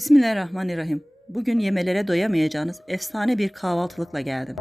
Bismillahirrahmanirrahim. Bugün yemelere doyamayacağınız efsane bir kahvaltılıkla geldim.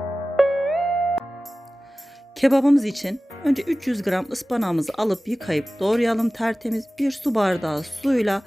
Kebabımız için önce 300 gram ıspanağımızı alıp yıkayıp doğrayalım tertemiz. Bir su bardağı suyla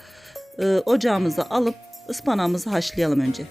e, ocağımıza alıp ıspanağımızı haşlayalım önce.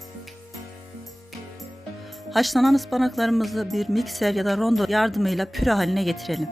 Haşlanan ıspanaklarımızı bir mikser ya da rondo yardımıyla püre haline getirelim.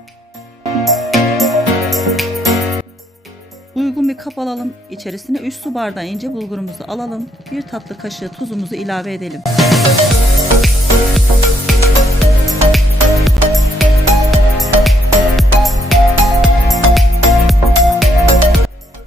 Uygun bir kap alalım. İçerisine 3 su bardağı ince bulgurumuzu alalım. 1 tatlı kaşığı tuzumuzu ilave edelim.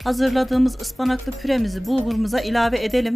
Hazırladığımız ıspanaklı püremizi bulgurumuza ilave edelim.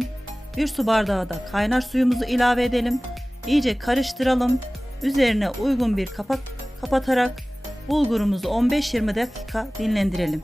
1 su bardağı da kaynar suyumuzu ilave edelim. İyice karıştıralım. Üzerine uygun bir kapak kapatarak bulgurumuzu 15-20 dakika dinlendirelim.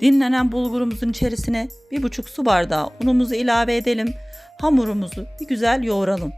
Dinlenen bulgurumuzun içerisine bir buçuk su bardağı unumuzu ilave edelim. Hamurumuzu bir güzel yoğuralım.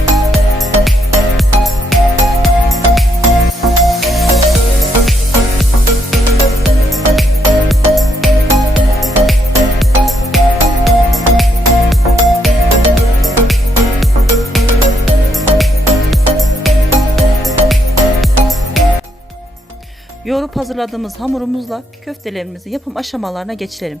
hazırladığımız hamurumuzla köftelerimizi yapım aşamalarına geçelim.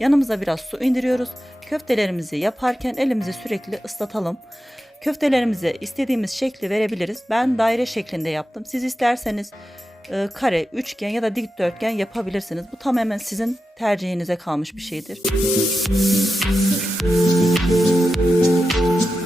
Yanımıza biraz su indiriyoruz. Köftelerimizi yaparken elimizi sürekli ıslatalım. Köftelerimize istediğimiz şekli verebiliriz. Ben daire şeklinde yaptım. Siz isterseniz e, kare, üçgen ya da dikdörtgen yapabilirsiniz. Bu tamamen sizin tercihinize kalmış bir şeydir.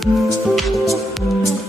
Müzik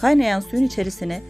Kaynayan suyun içerisine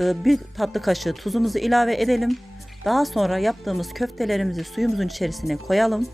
e, bir tatlı kaşığı tuzumuzu ilave edelim. Daha sonra yaptığımız köftelerimizi suyumuzun içerisine koyalım.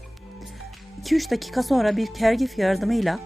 2-3 dakika sonra bir kergif yardımıyla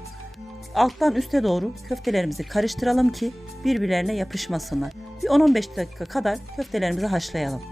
alttan üste doğru köftelerimizi karıştıralım ki birbirlerine yapışmasınlar. Bir 10-15 dakika kadar köftelerimizi haşlayalım.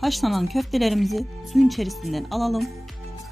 Haşlanan köftelerimizi suyun içerisinden alalım.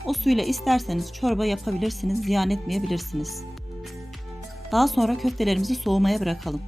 O suyla isterseniz çorba yapabilirsiniz, ziyan etmeyebilirsiniz. Daha sonra köftelerimizi soğumaya bırakalım.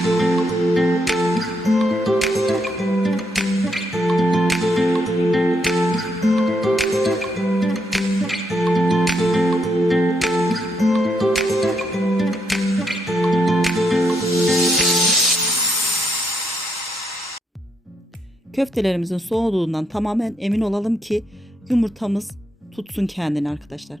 Köftelerimizin soğuduğundan tamamen emin olalım ki yumurtamız tutsun kendini arkadaşlar.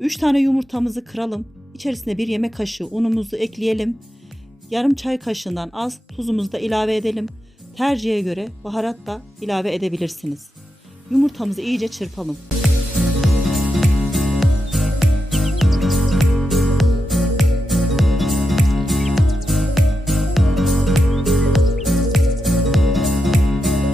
3 tane yumurtamızı kıralım. İçerisine bir yemek kaşığı unumuzu ekleyelim. Yarım çay kaşığından az tuzumuzu da ilave edelim. Tercihe göre baharat da ilave edebilirsiniz. Yumurtamızı iyice çırpalım.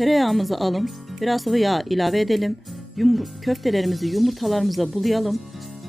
Tereyağımızı alın. Biraz sıvı yağ ilave edelim. Yumur köftelerimizi yumurtalarımıza bulayalım.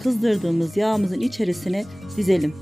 Kızdırdığımız yağımızın içerisine dizelim.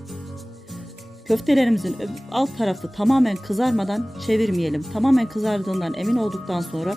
Köftelerimizin alt tarafı tamamen kızarmadan çevirmeyelim. Tamamen kızardığından emin olduktan sonra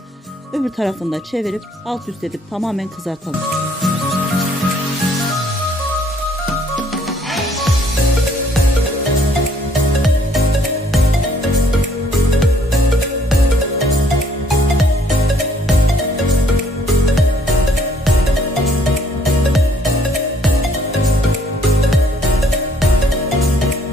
öbür tarafını da çevirip alt üst edip tamamen kızartalım.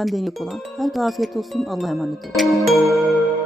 Şimdiden deneyip olan herkese afiyet olsun. Allah'a emanet olun.